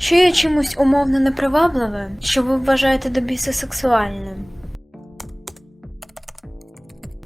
Що є чимось умовно непривабливим, що ви вважаєте до біса сексуальним?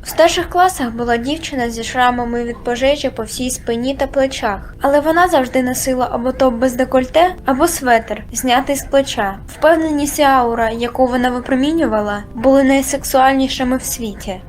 У старших класах була дівчина зі шрамами від пожежі по всій спині та плечах, але вона завжди носила або топ без декольте, або светр, знятий з плеча. Впевненість аура, яку вона випромінювала, були найсексуальнішими в світі.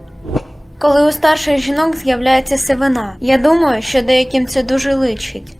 Коли у старших жінок з'являється сивина, я думаю, що деяким це дуже личить.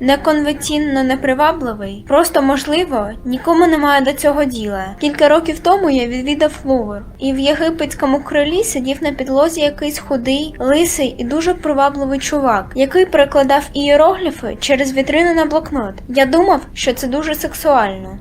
Неконвенційно непривабливий, просто можливо, нікому немає до цього діла. Кілька років тому я відвідав Лувр, і в єгипетському крилі сидів на підлозі якийсь худий, лисий і дуже привабливий чувак, який перекладав ієрогліфи через вітрину на блокнот. Я думав, що це дуже сексуально.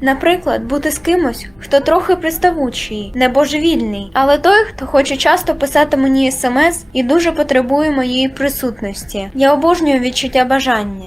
Наприклад, бути з кимось, хто трохи приставучий, не божевільний, але той, хто хоче часто писати мені смс і дуже потребує моєї присутності. Я обожнюю відчуття бажання.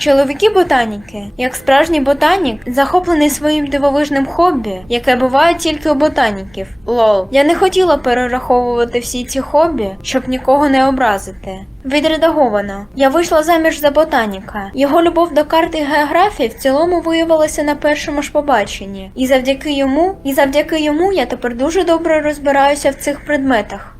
Чоловіки-ботаніки, як справжній ботанік, захоплений своїм дивовижним хобі, яке буває тільки у ботаніків. Лол. Я не хотіла перераховувати всі ці хобі, щоб нікого не образити. Відредаговано. Я вийшла заміж за ботаніка. Його любов до карти і географії в цілому виявилася на першому ж побаченні. І завдяки йому, і завдяки йому я тепер дуже добре розбираюся в цих предметах.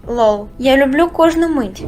Лол. Я люблю кожну мить.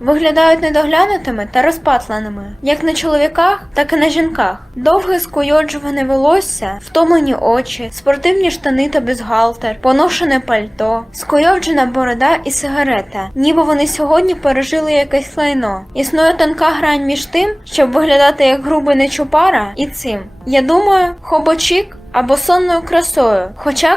Виглядають недоглянутими та розпатленими, як на чоловіках, так і на жінках. Довге скуйоджуване волосся, втомлені очі, спортивні штани та бюстгальтер, поношене пальто, скуйовджена борода і сигарета, ніби вони сьогодні пережили якесь лайно. Існує тонка грань між тим, щоб виглядати як грубий нечупара, і цим. Я думаю, хобочік або сонною красою. Хоча,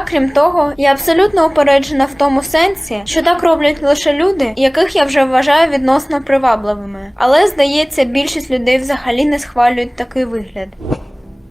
крім того, я абсолютно упереджена в тому сенсі, що так роблять лише люди, яких я вже вважаю відносно привабливими. Але здається, більшість людей взагалі не схвалюють такий вигляд.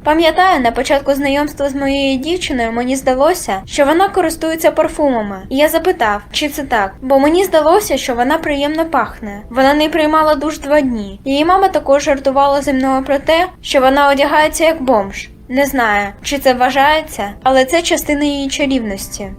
Пам'ятаю, на початку знайомства з моєю дівчиною мені здалося, що вона користується парфумами. І я запитав, чи це так, бо мені здалося, що вона приємно пахне. Вона не приймала душ два дні. Її мама також жартувала зі мною про те, що вона одягається як бомж. Не знаю, чи це вважається, але це частина її чарівності.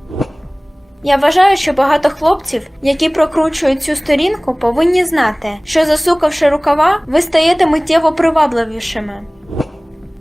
Я вважаю, що багато хлопців, які прокручують цю сторінку, повинні знати, що засукавши рукава, ви стаєте миттєво привабливішими.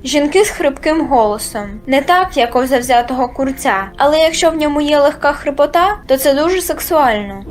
Жінки з хрипким голосом, не так, як у завзятого курця, але якщо в ньому є легка хрипота, то це дуже сексуально.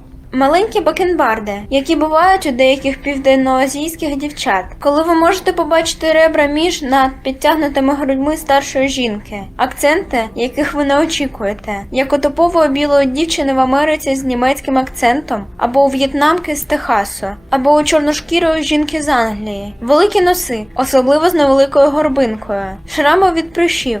Маленькі бакенбарди, які бувають у деяких південноазійських дівчат, коли ви можете побачити ребра між над підтягнутими грудьми старшої жінки, акценти, яких ви не очікуєте, як у типової білої дівчини в Америці з німецьким акцентом, або у в'єтнамки з Техасу, або у чорношкірої жінки з Англії, великі носи, особливо з невеликою горбинкою, шрами від прищів,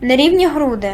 нерівні груди.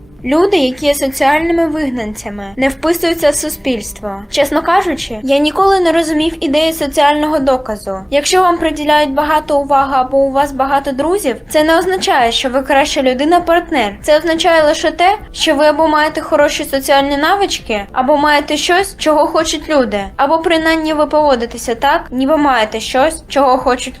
Люди, які є соціальними вигнанцями, не вписуються в суспільство. Чесно кажучи, я ніколи не розумів ідеї соціального доказу. Якщо вам приділяють багато уваги або у вас багато друзів, це не означає, що ви краща людина-партнер. Це означає лише те, що ви або маєте хороші соціальні навички, або маєте щось, чого хочуть люди, або принаймні ви поводитеся так, ніби маєте щось, чого хочуть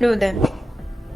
люди.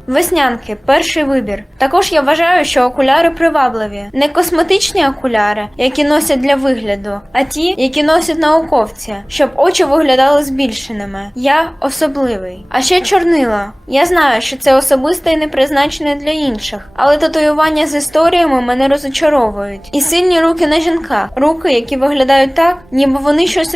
Веснянки перший вибір. Також я вважаю, що окуляри привабливі, не косметичні окуляри, які носять для вигляду, а ті, які носять науковці, щоб очі виглядали збільшеними. Я особливий. А ще чорнила. Я знаю, що це особисте і не призначене для інших, але татуювання з історіями мене розочаровують. І сильні руки на жінках, руки, які виглядають так, ніби вони щось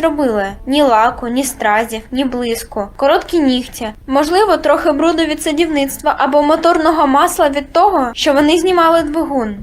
робили: ні лаку, ні стразів, ні блиску, короткі нігті, можливо, трохи бруду від садівництва або моторного масла від того, що вони знімали двигун.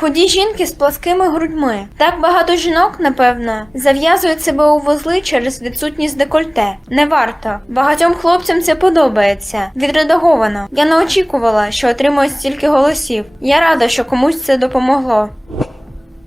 Худі жінки з пласкими грудьми. Так багато жінок, напевно, зав'язують себе у вузли через відсутність декольте. Не варто. Багатьом хлопцям це подобається. Відредаговано. Я не очікувала, що отримую стільки голосів. Я рада, що комусь це допомогло.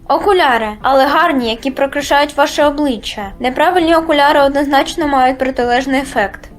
Окуляри, але гарні, які прикрашають ваше обличчя. Неправильні окуляри однозначно мають протилежний ефект.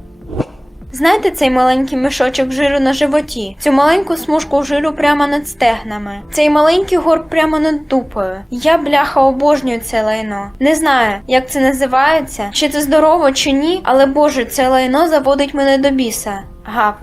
Знаєте цей маленький мішочок жиру на животі, цю маленьку смужку жиру прямо над стегнами, цей маленький горб прямо над дупою. Я, бляха, обожнюю це лайно. Не знаю, як це називається, чи це здорово, чи ні, але боже, це лайно заводить мене до біса. Гав.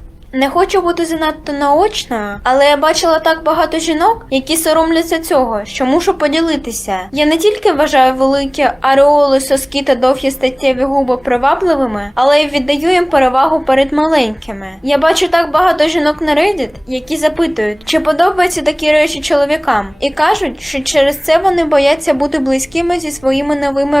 Не хочу бути занадто наочною, але я бачила так багато жінок, які соромляться цього, що мушу поділитися. Я не тільки вважаю великі ареоли, соски та довгі статтєві губи привабливими, але й віддаю їм перевагу перед маленькими. Я бачу так багато жінок на Reddit, які запитують, чи подобаються такі речі чоловікам, і кажуть, що через це вони бояться бути близькими зі своїми новими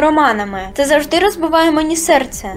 романами. Це завжди розбиває мені серце.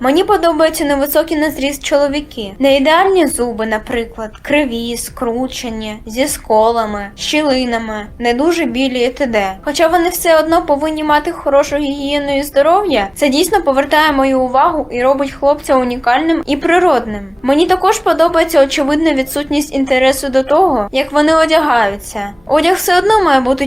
Мені подобаються невисокі на зріст чоловіки, не ідеальні зуби, наприклад, криві, скручені, зі сколами, щілинами, не дуже білі і т.д. Хоча вони все одно повинні мати хорошу гігієну і здоров'я, це дійсно повертає мою увагу і робить хлопця унікальним і природним. Мені також подобається очевидна відсутність інтересу до того, як вони одягаються. Одяг все одно має бути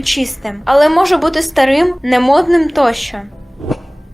чистим, але може бути старим, немодним тощо.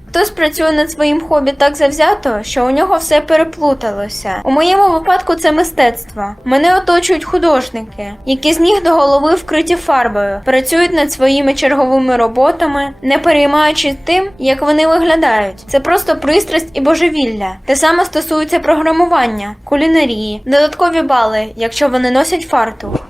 Хтось працює над своїм хобі так завзято, що у нього все переплуталося. У моєму випадку це мистецтво. Мене оточують художники, які з ніг до голови вкриті фарбою, працюють над своїми черговими роботами, не переймаючись тим, як вони виглядають. Це просто пристрасть і божевілля. Те саме стосується програмування, кулінарії, додаткові бали, якщо вони носять фартух.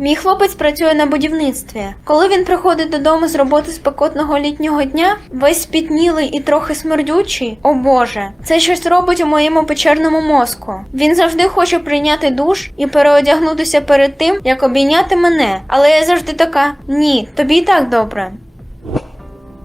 Мій хлопець працює на будівництві. Коли він приходить додому з роботи спекотного літнього дня, весь спітнілий і трохи смердючий, о Боже, це щось робить у моєму печерному мозку. Він завжди хоче прийняти душ і переодягнутися перед тим, як обійняти мене. Але я завжди така: ні, тобі і так добре.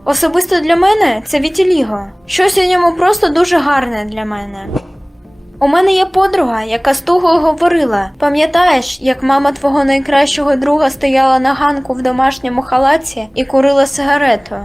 Особисто для мене це вітіліго. Щось у ньому просто дуже гарне для мене. У мене є подруга, яка з туго говорила: пам'ятаєш, як мама твого найкращого друга стояла на ганку в домашньому халаті і курила сигарету?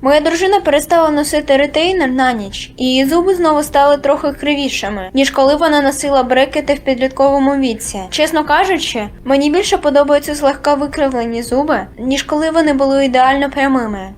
Моя дружина перестала носити ретейнер на ніч, і її зуби знову стали трохи кривішими, ніж коли вона носила брекети в підлітковому віці. Чесно кажучи, мені більше подобаються злегка викривлені зуби, ніж коли вони були ідеально прямими.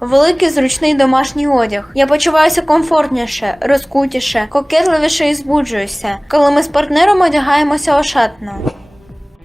Великий зручний домашній одяг. Я почуваюся комфортніше, розкутіше, кокетливіше і збуджуюся, коли ми з партнером одягаємося ошатно.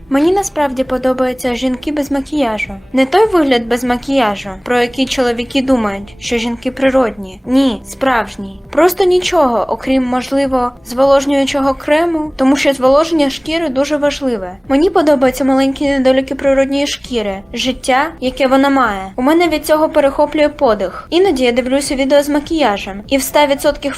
Мені насправді подобаються жінки без макіяжу. Не той вигляд без макіяжу, про який чоловіки думають, що жінки природні. Ні, справжній. Просто нічого, окрім можливо, зволожнюючого крему, тому що зволоження шкіри дуже важливе. Мені подобаються маленькі недоліки природньої шкіри, життя, яке вона має. У мене від цього перехоплює подих. Іноді я дивлюся відео з макіяжем, і в 100%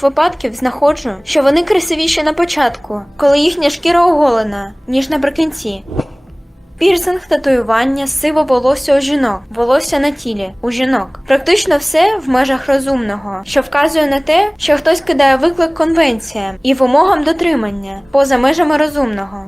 випадків знаходжу, що вони красивіші на початку, коли їхня шкіра оголена, ніж наприкінці. Пірсинг, татуювання, сиво волосся у жінок, волосся на тілі у жінок. Практично все в межах розумного, що вказує на те, що хтось кидає виклик конвенціям і вимогам дотримання поза межами розумного.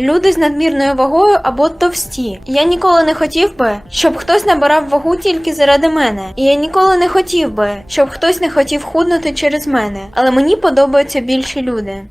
Люди з надмірною вагою або товсті. Я ніколи не хотів би, щоб хтось набирав вагу тільки заради мене. І я ніколи не хотів би, щоб хтось не хотів худнути через мене. Але мені подобаються більші люди.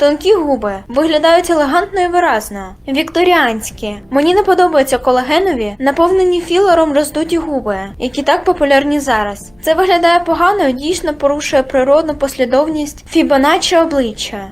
Тонкі губи виглядають елегантно і виразно. Вікторіанські. Мені не подобаються колагенові, наповнені філером роздуті губи, які так популярні зараз. Це виглядає погано і дійсно порушує природну послідовність Фібоначчі обличчя.